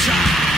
shot.